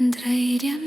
ധൈര്യം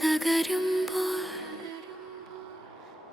തകരുമ്പോൾ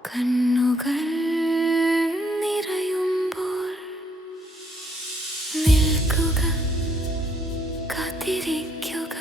കണ്ണുകൾ നിറയുമ്പോൾ നിൽക്കുക കാത്തിരിക്കുക.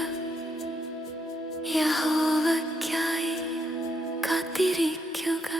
യഹോവയ്ക്കായി കാത്തിരിക്കുക.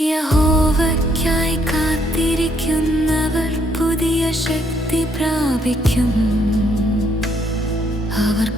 യഹോവയ്ക്കായി കാത്തിരിക്കുന്നവർ പുതിയ ശക്തി പ്രാപിക്കും.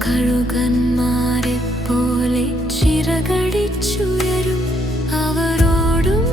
കഴുകന്മാരെ പോലെ അവരോടും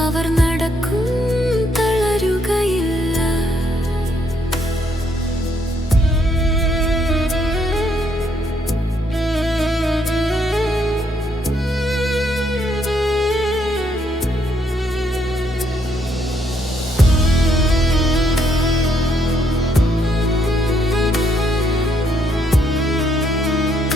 അവർ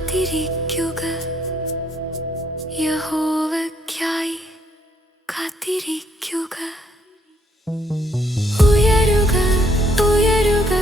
കാത്തിരിക്കുക. യഹോവയ്ക്കായി കാത്തിരിക്കുക. ഉയരുക ഉയരുക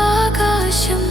ആകാശം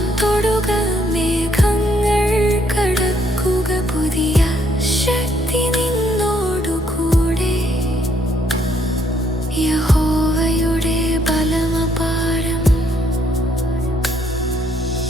മേഘങ്ങൾ പുതിയ ശക്തി യഹോവയുടെ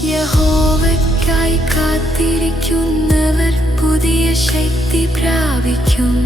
യഹോവയ്ക്കായി കാത്തിരിക്കുന്നവർ പുതിയ ശക്തി പ്രാപിക്കും.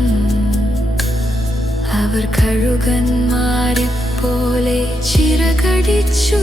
അവർ കഴുകന്മാരെ പോലെ ചിറകടിച്ചുയരും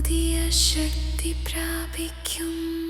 പുതിയ ശക്തി പ്രാപിക്കും.